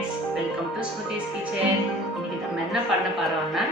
Friends welcome to Shruti's kitchen இன்னைக்கு நம்ம என்ன பண்ண போறோம்னா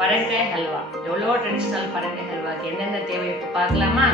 பரங்காய் ஹல்வா. எவ்வளோ ட்ரெடிஷ்னல் பரங்காய் ஹல்வாக்கு. என்னென்ன தேவை இப்போ பார்க்கலாமா?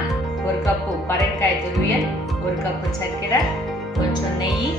ஒரு கப்பு பரங்காய் துருவியல் ஒரு கப்பு சர்க்கரை கொஞ்சம் நெய்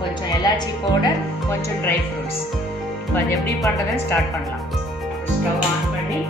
கொஞ்சம் எலாச்சி பவுடர் கொஞ்சம் ட்ரை ஃப்ரூட்ஸ் இப்போ அது எப்படி பண்ணுறதுன்னு ஸ்டார்ட் பண்ணலாம். ஸ்டவ் ஆன் பண்ணி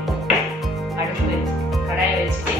அடுப்பு கடாயை வச்சுட்டு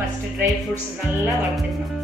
இதில் ஃபர்ஸ்ட் ட்ரை ஃப்ரூட்ஸ் நல்லா வளர்த்துக்கணும்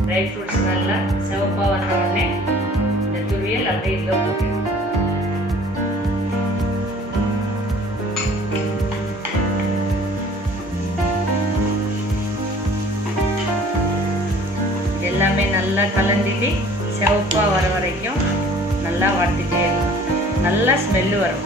ட்ரை ஃப்ரூட்ஸ் நல்லா சிவப்பாக வந்த உடனே இந்த துருவியல் அப்படியே இதில் நல்லா கலந்துட்டு செவப்பாக வர வரைக்கும் நல்லா வறுத்துட்டே இருக்கணும். நல்லா ஸ்மெல்லு வரும்.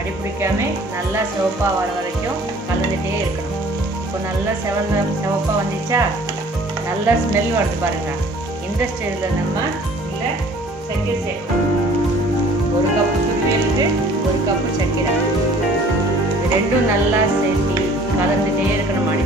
அடி பிடிக்காம நல்லா சிவப்பாக வர வரைக்கும் கலந்துட்டே இருக்கணும். இப்போ நல்லா செவந்த செவப்பாக வந்துச்சா? நல்லா ஸ்மெல் வருது பாருங்க. இந்த ஸ்டேஜில் நம்ம இல்லை சக்கரை சேர்க்கணும். ஒரு கப்பு துருவியலுக்கு ஒரு கப்பு சக்கரை. ரெண்டும் நல்லா சேர்த்தி கலந்துட்டே இருக்கணும் அடி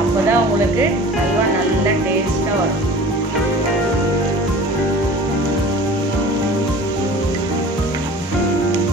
அப்போ அப்போதான் உங்களுக்கு அல்வா நல்ல டேஸ்ட்டாக வரும்.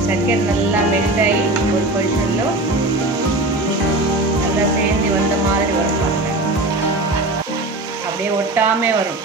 சர்க்கரை நல்லா மெல்ட் ஆகி ஒரு பொசிஷனில் நல்லா சேர்ந்து வந்த மாதிரி வரும் பாருங்க. அப்படியே ஒட்டாமே வரும்.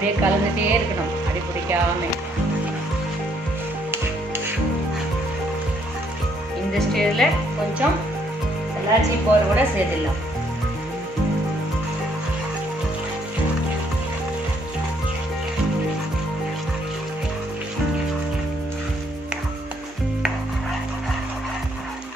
அப்படியே கலந்துட்டே இருக்கணும். அடி பிடிக்காம. இந்த ஸ்டேஜில் கொஞ்சம் எலாச்சி பவுடர் கூட சேர்த்துடலாம்.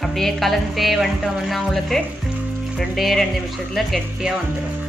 அப்படியே கலந்துட்டே வந்துட்டோம்னா உங்களுக்கு ரெண்டே ரெண்டு நிமிஷத்தில் கெட்டியாக வந்துடும்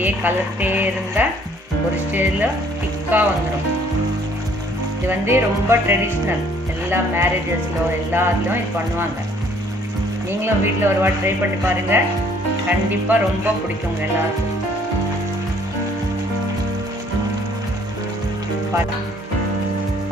அப்படியே கலர்ட்டே இருந்தால் ஒரு ஸ்டேஜில் திக்காக வந்துடும் இது வந்து ரொம்ப ட்ரெடிஷ்னல் எல்லா மேரேஜஸ்லோ எல்லாத்துலேயும் இது பண்ணுவாங்க. நீங்களும் வீட்டில் ஒரு வாட்டி ட்ரை பண்ணி பாருங்கள் கண்டிப்பாக ரொம்ப பிடிக்குங்க எல்லாருக்கும்.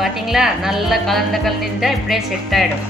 பார்த்தீங்களா நல்லா கலந்த கலந்துட்டா இப்படியே செட் ஆகிடும்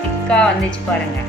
திக்காக வந்துச்சு பாருங்கள்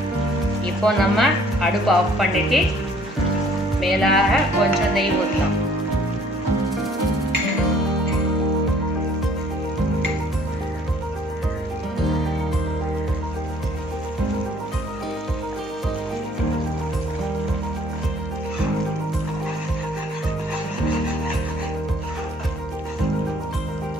இப்போ நம்ம அடுப்பு ஆஃப் பண்ணிவிட்டு மேலாக கொஞ்சம் நெய் ஊற்றலாம்.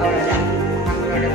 அவ்வளோதான் நம்மளோட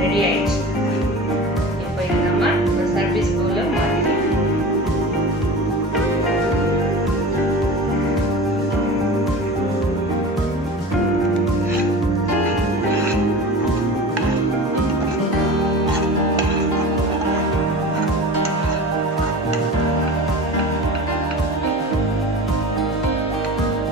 ரெடி ஆயிடுச்சு.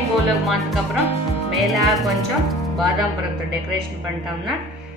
இப்போ இது மேலே கொஞ்சம் பாதாம் பருப்பு டெக்கரேஷன் பண்ணிட்டோம்னா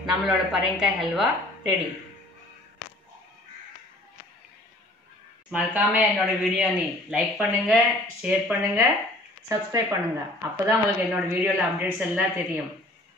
நம்மளோட பரங்காய் ஹல்வா ரெடி மறக்காம என்னோட வீடியோ நீ லைக் பண்ணுங்க ஷேர் பண்ணுங்க சப்ஸ்கிரைப் பண்ணுங்க. அப்பதான் உங்களுக்கு என்னோட வீடியோவில் அப்டேட்ஸ் எல்லாம் தெரியும்.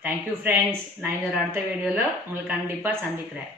தேங்க்யூ ஃப்ரெண்ட்ஸ் நான் இன்னொரு அடுத்த வீடியோவில் உங்களுக்கு கண்டிப்பாக சந்திக்கிறேன்.